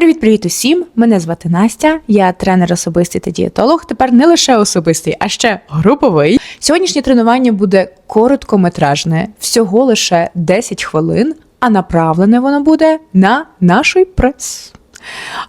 Привіт-привіт усім! Мене звати Настя, я тренер особистий та дієтолог. Тепер не лише особистий, а ще груповий. Сьогоднішнє тренування буде короткометражне, всього лише 10 хвилин, а направлене воно буде на наш прес.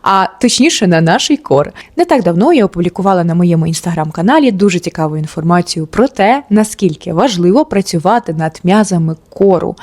А точніше на наш кор. Не так давно я опублікувала на моєму інстаграм-каналі дуже цікаву інформацію про те, наскільки важливо працювати над м'язами кору.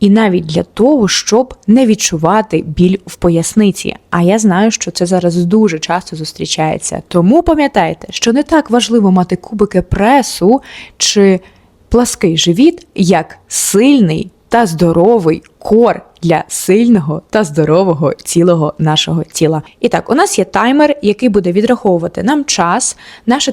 І навіть для того, щоб не відчувати біль в поясниці. А я знаю, що це зараз дуже часто зустрічається. Тому пам'ятайте, що не так важливо мати кубики пресу чи плаский живіт, як сильний та здоровий кор для сильного та здорового цілого нашого тіла. І так, у нас є таймер, який буде відраховувати нам час. Наше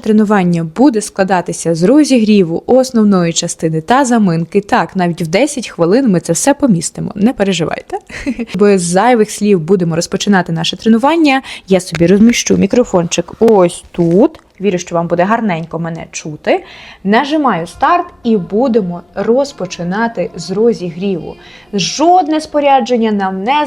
тренування буде складатися з розігріву основної частини та заминки. Так, навіть в 10 хвилин ми це все помістимо. Не переживайте. Без зайвих слів будемо розпочинати наше тренування. Я собі розміщу мікрофончик ось тут. Вірю, що вам буде гарненько мене чути. Нажимаю старт і будемо розпочинати з розігріву. Жодне спорядження нам не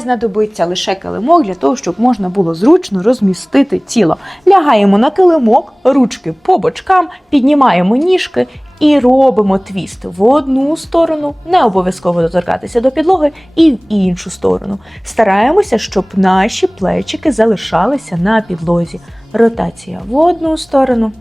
знадобиться, лише килимок для того, щоб можна було зручно розмістити тіло. Лягаємо на килимок, ручки по бочкам, піднімаємо ніжки і робимо твіст в одну сторону, не обов'язково доторкатися до підлоги, і в іншу сторону. Стараємося, щоб наші плечики залишалися на підлозі. Ротація в одну сторону,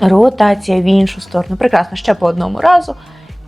ротація в іншу сторону. Прекрасно, ще по одному разу.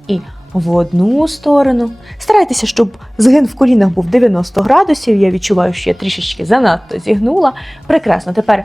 І в одну сторону. Старайтеся, щоб згин в колінах був 90 градусів. Я відчуваю, що я трішечки занадто зігнула. Прекрасно. Тепер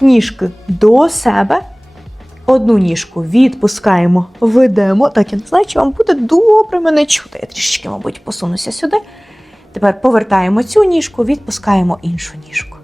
ніжки до себе. Одну ніжку відпускаємо, ведемо. Так, я не знаю, чи вам буде добре мене чути. Я трішечки, мабуть, посунуся сюди. Тепер повертаємо цю ніжку, відпускаємо іншу ніжку.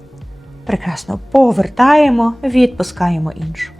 Прекрасно. Повертаємо, відпускаємо іншу.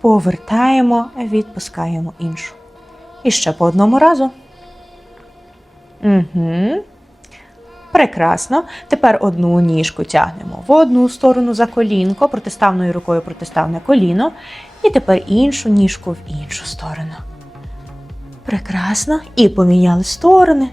Повертаємо, відпускаємо іншу. І ще по одному разу. Угу. Прекрасно. Тепер одну ніжку тягнемо в одну сторону за колінко, протиставною рукою протиставне коліно. І тепер іншу ніжку в іншу сторону. Прекрасно. І поміняли сторони.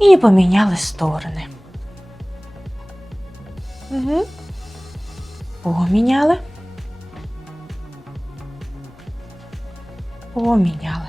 І поміняли сторони. Угу. Поміняли. Поміняли.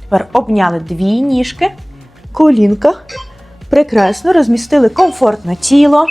Тепер обняли дві ніжки, колінка. Прекрасно розмістили комфортно тіло.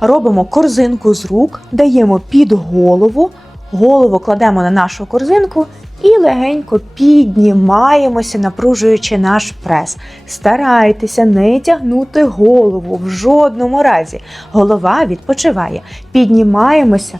Робимо корзинку з рук, даємо під голову, голову кладемо на нашу корзинку і легенько піднімаємося, напружуючи наш прес. Старайтеся не тягнути голову в жодному разі. Голова відпочиває. Піднімаємося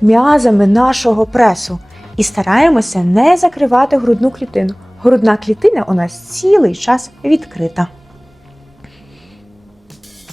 м'язами нашого пресу і стараємося не закривати грудну клітину. Грудна клітина у нас цілий час відкрита.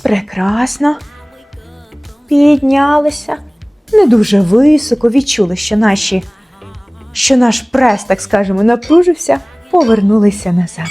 Прекрасно. Піднялися. Не дуже високо. Відчули, що наші, що наш прес, так скажемо, напружився, повернулися назад.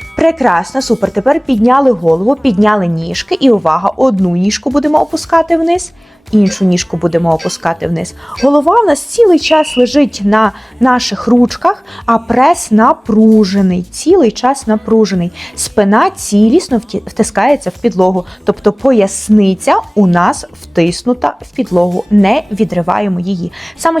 Прекрасно, супер. Тепер підняли голову, підняли ніжки, і увага, одну ніжку будемо опускати вниз, іншу ніжку будемо опускати вниз. Голова в нас цілий час лежить на наших ручках, а прес напружений, цілий час напружений. Спина цілісно втискається в підлогу, тобто поясниця у нас втиснута в підлогу, не відриваємо її. Саме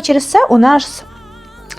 через це у нас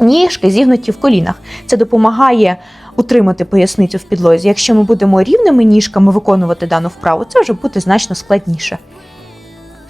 ніжки зігнуті в колінах. Це допомагає утримати поясницю в підлозі. Якщо ми будемо рівними ніжками виконувати дану вправу, це вже буде значно складніше.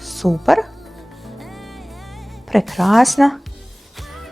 Супер. Прекрасно.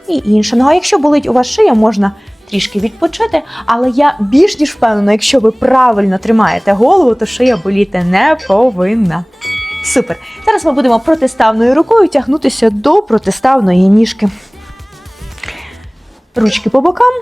І інша нога. Якщо болить у вас шия, можна трішки відпочити, але я більш ніж впевнена, якщо ви правильно тримаєте голову, то шия боліти не повинна. Супер. Зараз ми будемо протиставною рукою тягнутися до протиставної ніжки. Ручки по бокам,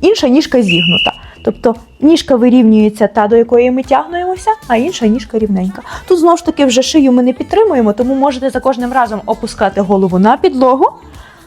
інша ніжка зігнута. Тобто ніжка вирівнюється та, до якої ми тягнуємося, а інша ніжка рівненька. Тут знову ж таки вже шию ми не підтримуємо, тому можете за кожним разом опускати голову на підлогу,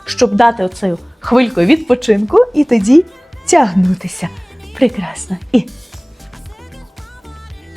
щоб дати оцю хвильку відпочинку і тоді тягнутися. Прекрасно. І.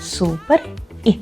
Супер. І.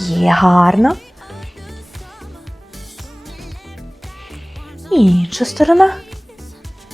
Є гарно. І інша сторона.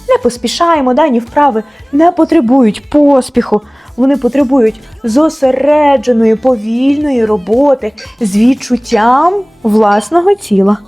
Не поспішаємо, дані вправи не потребують поспіху. Вони потребують зосередженої, повільної роботи з відчуттям власного тіла.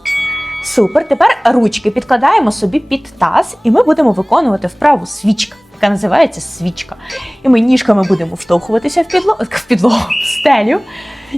Супер. Тепер ручки підкладаємо собі під таз, і ми будемо виконувати вправу свічка, яка називається свічка. І ми ніжками будемо вштовхуватися в підлогу, в підлогу, в стелю,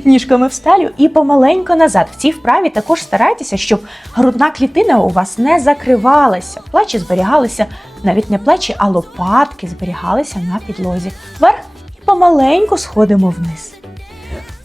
ніжками в стелю і помаленько назад. В цій вправі також старайтеся, щоб грудна клітина у вас не закривалася. Плечі зберігалися, навіть не плечі, а лопатки зберігалися на підлозі. Вверх і помаленько сходимо вниз.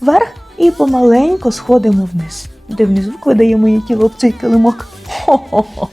Вверх і помаленько сходимо вниз. Дивний звук видає моє тіло об цей килимок. Хо-хо-хо.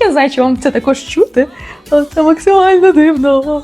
Я знаю, що вам це також чути, але це максимально дивно.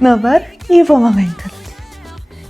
Наверх і помаленько.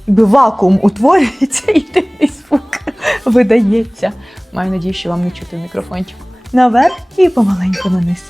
Якби вакуум утворюється і дивний звук видається. Маю надію, що вам не чути в мікрофончик. Наверх і помаленьку наниз.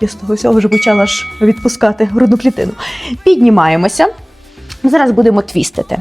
Я з того всього вже почала аж відпускати грудну клітину. Піднімаємося. Зараз будемо твістити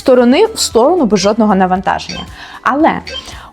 сторони в сторону без жодного навантаження. Але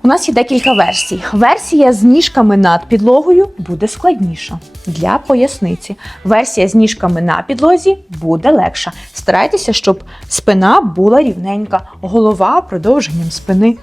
у нас є декілька версій. Версія з ніжками над підлогою буде складніша для поясниці. Версія з ніжками на підлозі буде легша. Старайтеся, щоб спина була рівненька, голова продовженням спини.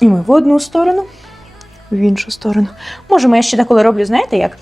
І ми в одну сторону, в іншу сторону. Можемо, я ще деколи роблю, знаєте, як?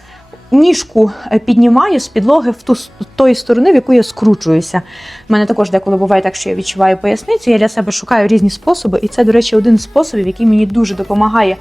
Ніжку е, піднімаю з підлоги в ту з тої сторони, в яку я скручуюся. У мене також деколи буває так, що я відчуваю поясницю. Я для себе шукаю різні способи, і це, до речі, один з способів, який мені дуже допомагає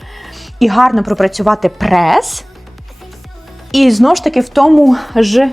і гарно пропрацювати прес. І знову ж таки в тому ж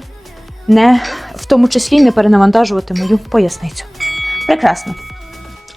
не в тому числі не перенавантажувати мою поясницю. Прекрасно.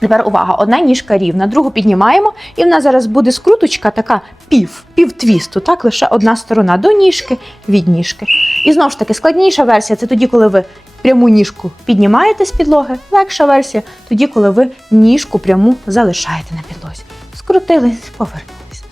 Тепер увага, одна ніжка рівна, другу піднімаємо, і в нас зараз буде скруточка така пів, пів твісту, так, лише одна сторона до ніжки, від ніжки. І знову ж таки, складніша версія це тоді, коли ви пряму ніжку піднімаєте з підлоги. Легша версія тоді, коли ви ніжку пряму залишаєте на підлозі. Скрутились, повернулись.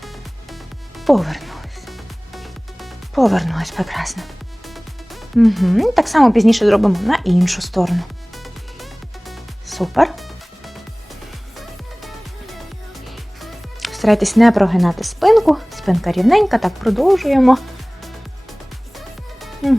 Повернулись. Повернулись, прекрасно. Угу. Так само пізніше зробимо на іншу сторону. Супер. Старайтесь не прогинати спинку. Спинка рівненька, так продовжуємо. Угу.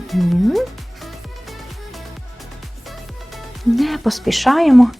Не поспішаємо.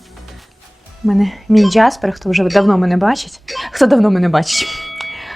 У мене мій Джаспер, хто вже давно мене бачить. Хто давно мене бачить?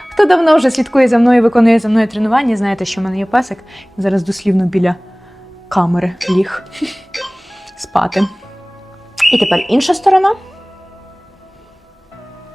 Хто давно вже слідкує за мною, виконує за мною тренування, знаєте, що в мене є песик. Зараз дослівно біля камери ліг спати. І тепер інша сторона.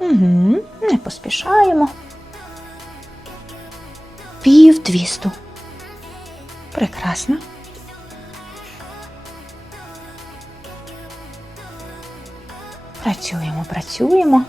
Угу, не поспішаємо. Пів твісту. Прекрасно. Працюємо, працюємо.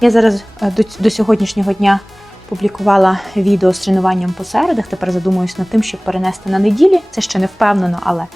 Я зараз е, до, до сьогоднішнього дня публікувала відео з тренуванням по середах. Тепер задумуюсь над тим, щоб перенести на неділі. Це ще не впевнено, але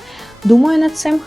думаю над цим.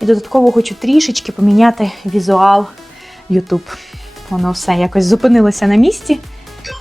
І додатково хочу трішечки поміняти візуал YouTube. Воно все якось зупинилося на місці.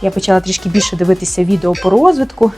Я почала трішки більше дивитися відео по розвитку.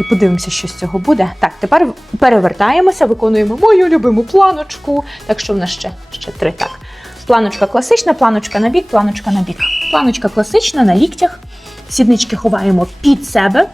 І подивимося, що з цього буде. Так, тепер перевертаємося, виконуємо мою любиму планочку. Так що в нас ще, ще три. Так. Планочка класична, планочка на бік, планочка на бік. Планочка класична на ліктях. Сіднички ховаємо під себе.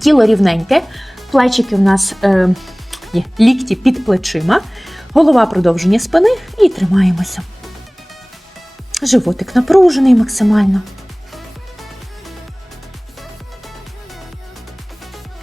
Тіло рівненьке. Плечики в нас е, є лікті під плечима. Голова продовження спини і тримаємося. Животик напружений максимально.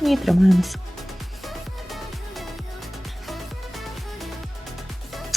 І тримаємося.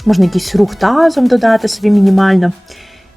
Можна якийсь рух тазом додати собі мінімально,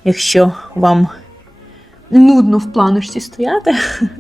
якщо вам нудно в планочці стояти,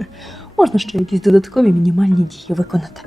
можна ще якісь додаткові мінімальні дії виконати.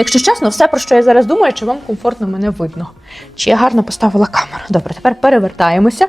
Якщо чесно, все, про що я зараз думаю, чи вам комфортно мене видно, чи я гарно поставила камеру. Добре, тепер перевертаємося.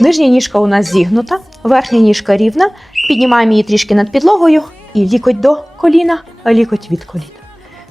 Нижня ніжка у нас зігнута, верхня ніжка рівна. Піднімаємо її трішки над підлогою і лікоть до коліна, лікоть від коліна.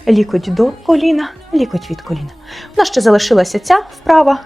Лікоть до коліна, лікоть від коліна. У нас ще залишилася ця вправа,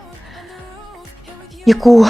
яку,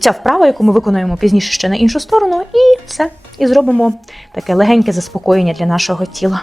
ця вправа, яку ми виконуємо пізніше ще на іншу сторону, і все. І зробимо таке легеньке заспокоєння для нашого тіла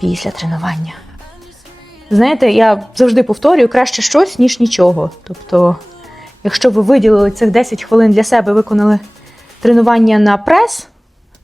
після тренування. Знаєте, я завжди повторюю, краще щось, ніж нічого. Тобто, якщо ви виділили цих 10 хвилин для себе, виконали тренування на прес.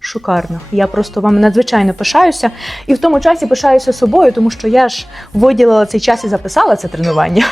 Шикарно. Я просто вам надзвичайно пишаюся. І в тому часі пишаюся собою, тому що я ж виділила цей час і записала це тренування.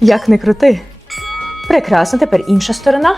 Як не крути. Прекрасно, тепер інша сторона.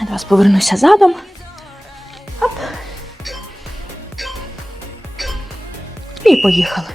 Я до вас повернуся задом. Оп. І поїхали.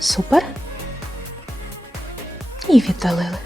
Супер. І віддалили.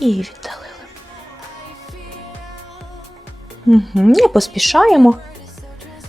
І віддалили. Угу, не поспішаємо.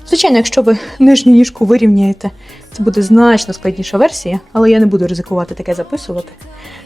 Звичайно, якщо ви нижню ніжку вирівняєте, це буде значно складніша версія, але я не буду ризикувати таке записувати.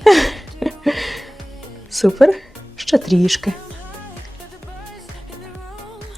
Супер. Ще трішки.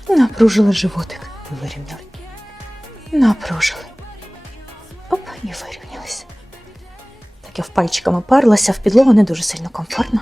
Напружили животик вирівняли. Напружили. Оп, і вирівнялися. Так я в пальчиками парлася, в підлогу не дуже сильно комфортно.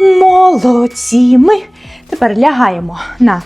Молодці! Ми тепер лягаємо на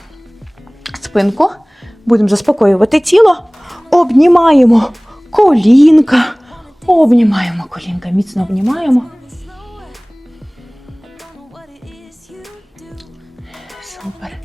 спинку, будемо заспокоювати тіло, обнімаємо колінка, обнімаємо колінка, міцно обнімаємо. Супер.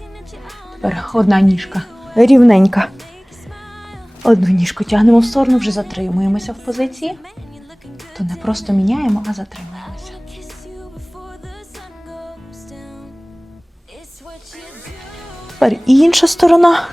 Тепер одна ніжка рівненька. Одну ніжку тягнемо в сторону, вже затримуємося в позиції. То не просто міняємо, а затримуємося. Тепер інша сторона.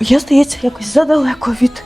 Я, здається, якось задалеко від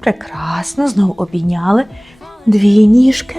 Прекрасно, знову обійняли дві ніжки.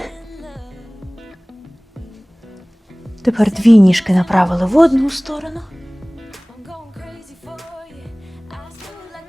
Тепер дві ніжки направили в одну сторону.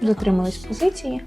Затримались позиції.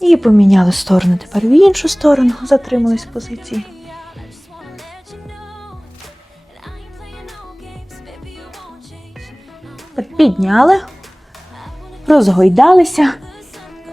І поміняли сторону. Тепер в іншу сторону. Затримались в позиції. Підняли, розгойдалися,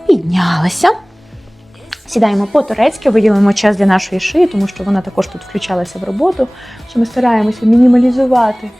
піднялися. Сідаємо по-турецьки, виділимо час для нашої шиї, тому що вона також тут включалася в роботу. Що ми стараємося мінімалізувати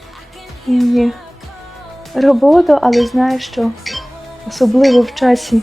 її роботу, але знаю, що особливо в часі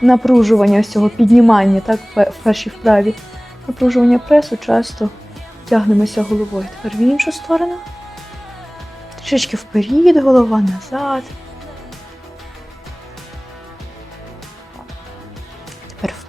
напружування ось цього піднімання, так, в першій вправі, напружування пресу часто тягнемося головою. Тепер в іншу сторону. Трішечки вперед, голова назад.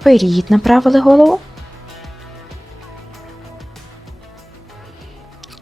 Вперед направили голову.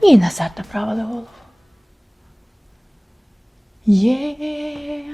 І назад направили голову. Є.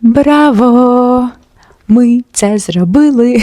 Браво! Ми це зробили.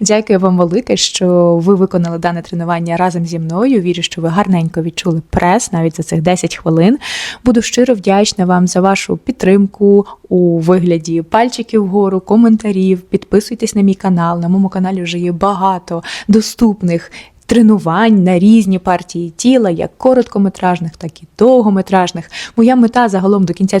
Дякую вам велике, що ви виконали дане тренування разом зі мною. Вірю, що ви гарненько відчули прес навіть за цих 10 хвилин. Буду щиро вдячна вам за вашу підтримку у вигляді пальчиків вгору, коментарів. Підписуйтесь на мій канал. На моєму каналі вже є багато доступних. Тренувань на різні партії тіла, як короткометражних, так і довгометражних. Моя мета загалом до кінця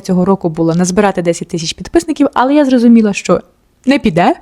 цього року була назбирати 10 тисяч підписників, але я зрозуміла, що не піде.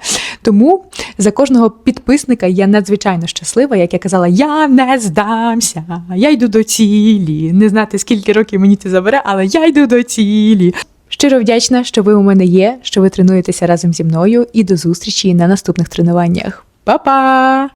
Тому за кожного підписника я надзвичайно щаслива. Як я казала, я не здамся, я йду до цілі. Не знати, скільки років мені це забере, але я йду до цілі. Щиро вдячна, що ви у мене є, що ви тренуєтеся разом зі мною, і до зустрічі на наступних тренуваннях. Па-па!